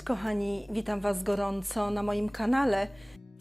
Cześć kochani, witam Was gorąco na moim kanale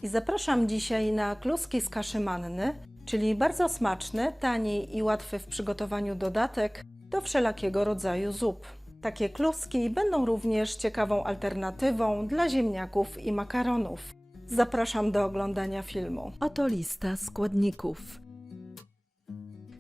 i zapraszam dzisiaj na kluski z kaszy manny, czyli bardzo smaczny, tani i łatwy w przygotowaniu dodatek do wszelakiego rodzaju zup. Takie kluski będą również ciekawą alternatywą dla ziemniaków i makaronów. Zapraszam do oglądania filmu. Oto lista składników.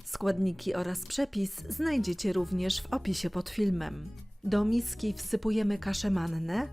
Składniki oraz przepis znajdziecie również w opisie pod filmem. Do miski wsypujemy kaszę mannę,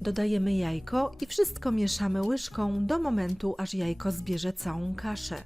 dodajemy jajko i wszystko mieszamy łyżką do momentu, aż jajko zbierze całą kaszę.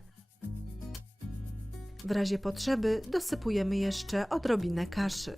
W razie potrzeby dosypujemy jeszcze odrobinę kaszy.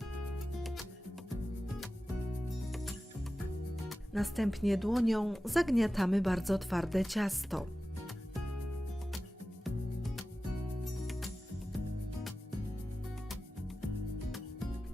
Następnie dłonią zagniatamy bardzo twarde ciasto.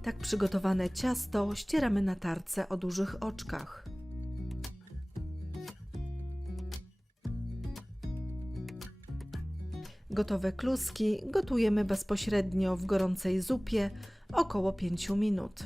Tak przygotowane ciasto ścieramy na tarce o dużych oczkach. Gotowe kluski gotujemy bezpośrednio w gorącej zupie około 5 minut.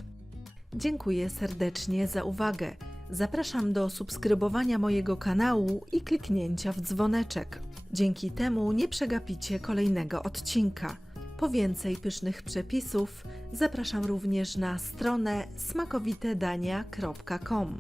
Dziękuję serdecznie za uwagę. Zapraszam do subskrybowania mojego kanału i kliknięcia w dzwoneczek. Dzięki temu nie przegapicie kolejnego odcinka. Po więcej pysznych przepisów zapraszam również na stronę smakowitedania.com.